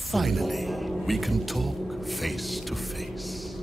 Finally, we can talk face to face.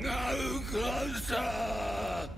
No closer!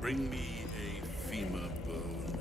Bring me a femur bone.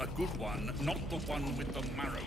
A good one, not the one with the marrow.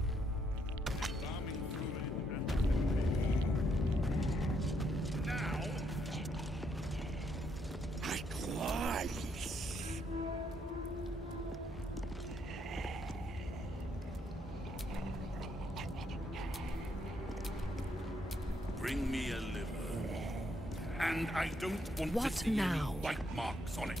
And I don't want What to see now? any white marks on it.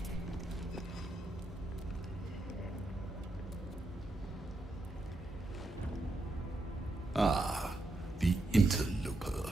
Ah, the interloper.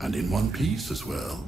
And in one piece as well.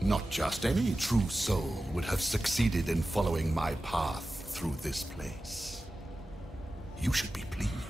Not just any true soul would have succeeded in following my path through this place. You should be pleased.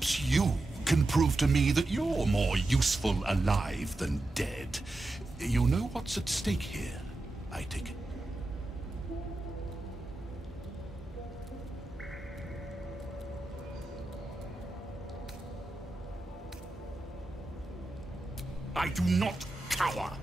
Perhaps you can prove to me that you're more useful alive than dead. You know what's at stake here, I take it. I do not cower.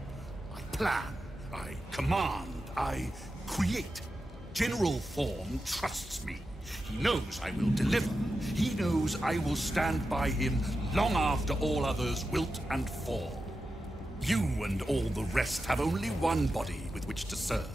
I plan. I command. I create. General Thorm trusts me. He knows I will deliver. He knows I will stand by him long after all others wilt and fall. You and all the rest have only one body with which to serve.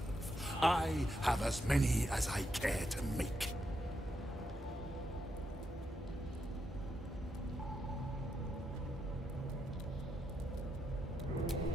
I have as many as I care to make.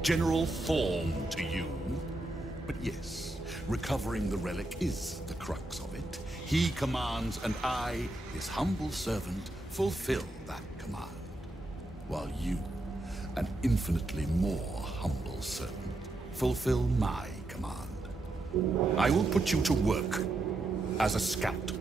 General Thorm to you. But yes, recovering the relic is the crux of it. He commands, and I, his humble servant, fulfill that command. While you, an infinitely more humble servant, fulfill my command. I will put you to work as a scout.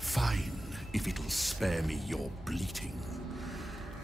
Fine, if it'll spare me your bleating.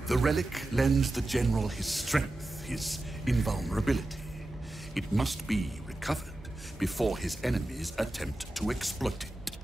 The relic lends the general his strength, his invulnerability. It must be recovered before his enemies attempt to exploit it.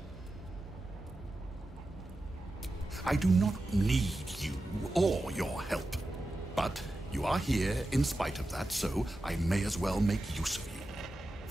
I do not need you or your help. But you are here in spite of that, so I may as well make use of you.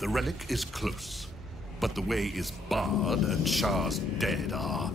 The relic is close, but the way is barred and Shar's dead are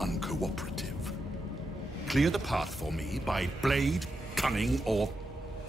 uncooperative. Clear the path for me by blade, cunning, or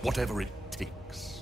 whatever it takes.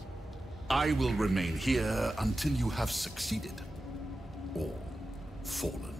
I will remain here until you have succeeded. Or fallen.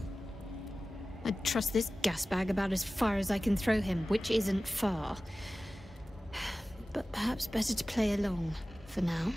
I'd trust this gas bag about as far as I can throw him, which isn't far. But perhaps better to play along for now.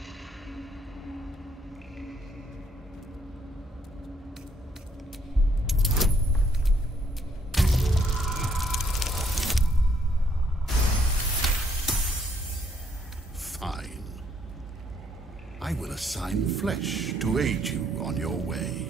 Flesh to aid you on your way.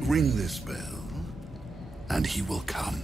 Ring this bell, and he will come.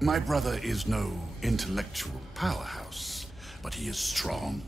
My brother is no intellectual powerhouse, but he is strong,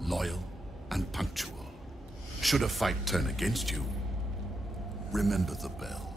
loyal, and punctual. Should a fight turn against you, remember the bell.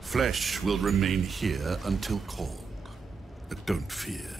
Flesh will remain here until called. But don't fear,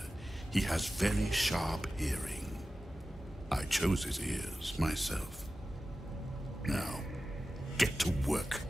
he has very sharp hearing. I chose his ears myself. Now, get to work.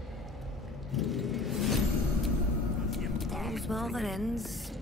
All's well that ends.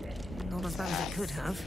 Not as bad as it could have.